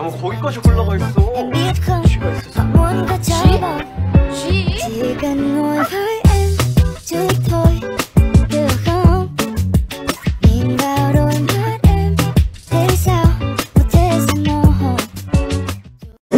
아무 거기까지 굴러가 있어 쥐가 있어 쥐? 쥐? 쥐가 널 em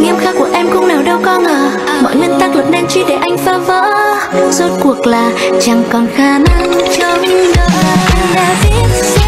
nghiêm khắc của em cũng nào đâu có ngờ mọi nguyên tắc lập nên chỉ để anh phá vỡ rốt cuộc là chẳng còn khả năng chống đỡ em đã biết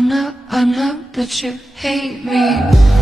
I know, I know that you hate me.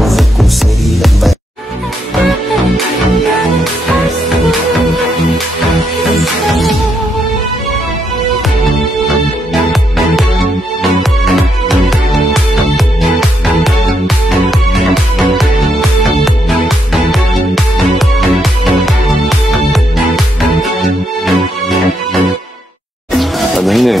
나도 힘내요.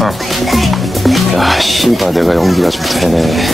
아. 야, 씨발, 내가 연기가 좀 되네.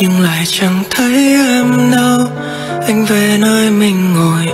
nhưng lại chẳng thấy em đâu. Anh về nơi mình ngồi,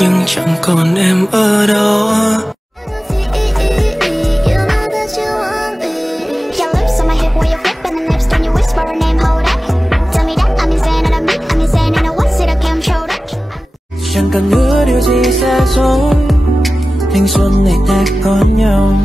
nhưng chẳng còn em ở đó. Chẳng cần hứa điều gì sẽ rồi thanh xuân này ta có nhau.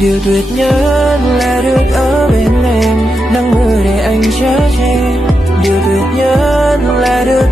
Điều tuyệt nhất là được ở bên em. Nắng mưa để anh chở che điều tuyệt nhất là được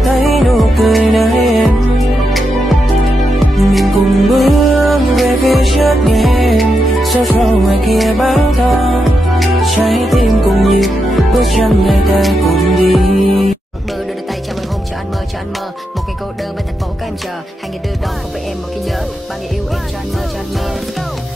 ngày cô đơn bên thành phố có em chờ hai người đưa đón cùng với em một cái nhớ. Ba người yêu em cho anh mơ cho anh mơ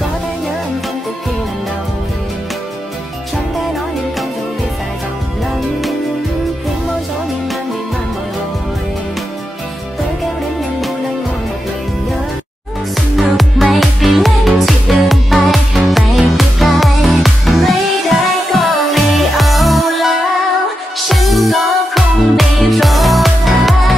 có thể nhớ anh không? Cuộc khi lần đầu.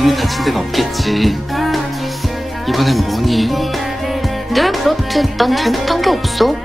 당연히 다친 데가 없겠지. 이번엔 뭐니? 늘 그렇듯 난 잘못한 게 없어.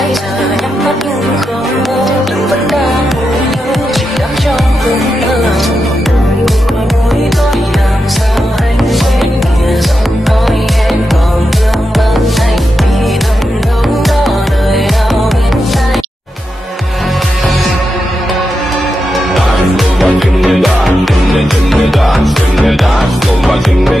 Dance, go back in the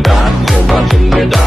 dark, go back in the dark.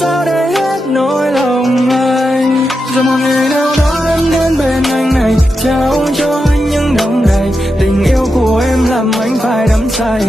Sao để hết nỗi lòng anh. Rồi một ngày nào đó em đến bên anh này, trao cho anh những đong đầy tình yêu của em làm anh phải đắm say.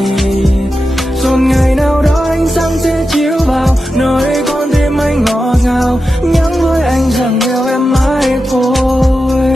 Rồi ngày nào đó ánh sáng sẽ chiếu vào, nơi con tim anh ngọt ngào. Nhắn với anh rằng yêu em mãi thôi.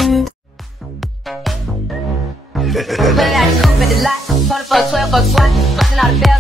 But I didn't come with the lot. Call it for a 12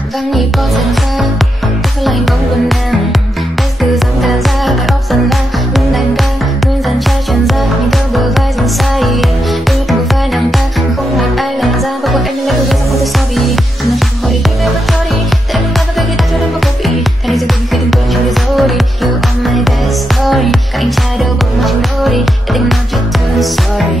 vang nhịp có dần xa. Tôi sẽ lạnh bóng quần nàng Best từ dáng ta ra bài óc dần ra ngưng đàn ca nguyên dàn tra truyền ra. Nhìn theo bờ vai dần sai yêu từng bờ vai nàng ta. Không một ai làm ra bao cuộc em lên tôi không thể so bì chỉ nói cho hỏi đi, em vẫn cho đi. Tại em nói với cái ta cho đến một cố vị thay nên dừng từng khi từng cơn trong gió đi. You are my best story. Các anh trai đâu bằng mà chúng đâu đi. Để tình nào cho thương sorry.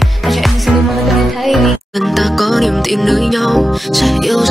Và cho em xin đi mong tôi thấy. Vì Anh ta có niềm tin nơi nhau sẽ yêu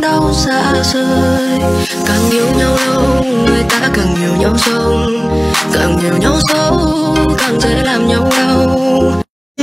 đau xa rời. Càng yêu nhau lâu, người ta càng hiểu nhau sâu. Càng hiểu nhau sâu, càng dễ làm nhau đau.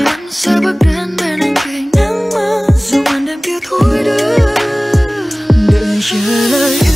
Anh sẽ bước đến bên anh cạnh nắng mơ Dù màn đêm kia thôi đưa. Đợi chờ lời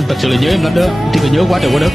Anh thật sự là nhớ em lắm đó. Thì phải nhớ quá trời quá đất,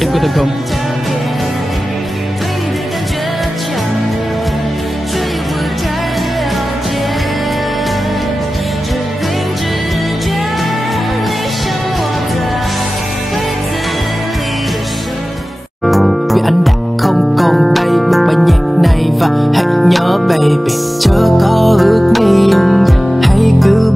Em có thật không?